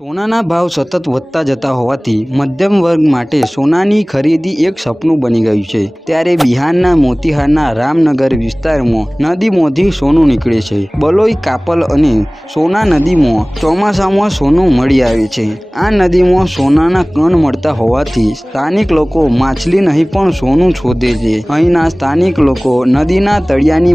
સોનાના ભાવ સતત વધતા જતા હોવાથી મધ્યમ વર્ગ માટે સોનાની ખરીદી એક સપનું બની ગયું છે. ત્યારે બિહારના મોતિહારના રામનગર વિસ્તારમાં નદીમાંથી સોનું નીકળે છે. બલોઈ કાપલ અને સોના નદીમાં ચોમાસામાં સોનું મળી આવે છે. આ નદીમાં સોનાના કણ મળતા હોવાથી સ્થાનિક લોકો માછલી નહીં પણ સોનું શોધે છે. અહીંના સ્થાનિક લોકો નદીના તળિયાની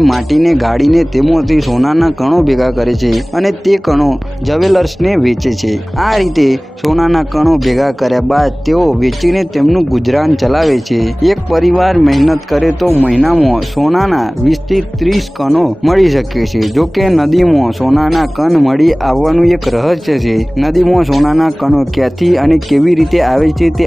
માટીને ગાળીને તેમાંથી સોનાના કણો ભેગા કરે છે અને તે કણો જવેલર્સને વેચે છે. આ રીતે સોનાના કણો ભેગા કર્યા બાદ તેઓ વેચીને તેમનું ગુજરાન ચલાવે છે. એક પરિવાર મહેનત કરે તો મહિનામાં સોનાના વીસથી ત્રીસ કણો મળી શકે છે. જો કે નદીમાં સોનાના કણ મળી આવવાનું એક રહસ્ય છે. નદીમાં સોનાના કણો ક્યાંથી અને કેવી રીતે આવે છે તે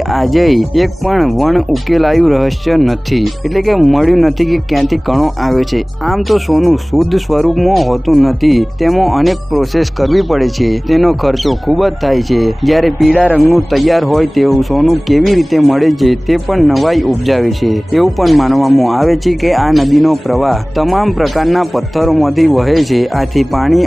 આજે એક પણ વણ ઉકેલાયું રહસ્ય નથી. એટલે કે મળ્યું નથી કે ક્યાંથી કણો આવે છે. આમ તો સોનું શુદ્ધ સ્વરૂપમાં હોતું નથી. તેમાં અનેક પ્રોસેસ કરવી પડે છે. તેનો ખર્ચો ખૂબ જ થાય છે. જ્યારે પીળા રંગનું તૈયાર હોય તેવું સોનું કેવી રીતે મળે છે તે પણ નવાઈ ઉપજાવે છે. એવું પણ માનવામાં આવે છે કે આ નદીનો પ્રવાહ તમામ પ્રકારના પથ્થરોમાંથી વહે છે. આથી પાણી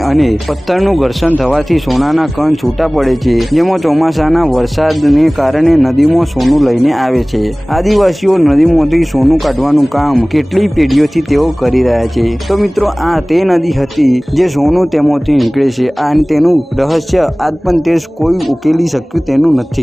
અને પથ્થરનું ઘર્ષણ થવાથી સોનાના કણ છૂટા પડે છે. જેમાં ચોમાસાના વરસાદને કારણે નદીમાં સોનું લઈને આવે છે. આદિવાસીઓ નદીમાંથી સોનું કાઢવાનું કામ કેટલી પેઢીઓથી તેઓ કરી રહ્યા છે. તો મિત્રો, આ તે નદી હતી જે સોનું તેમાંથી નીકળે છે. અને તેનું રહસ્ય આજ પણ તે કોઈ ઉકેલી શક્યું તેનું નથી.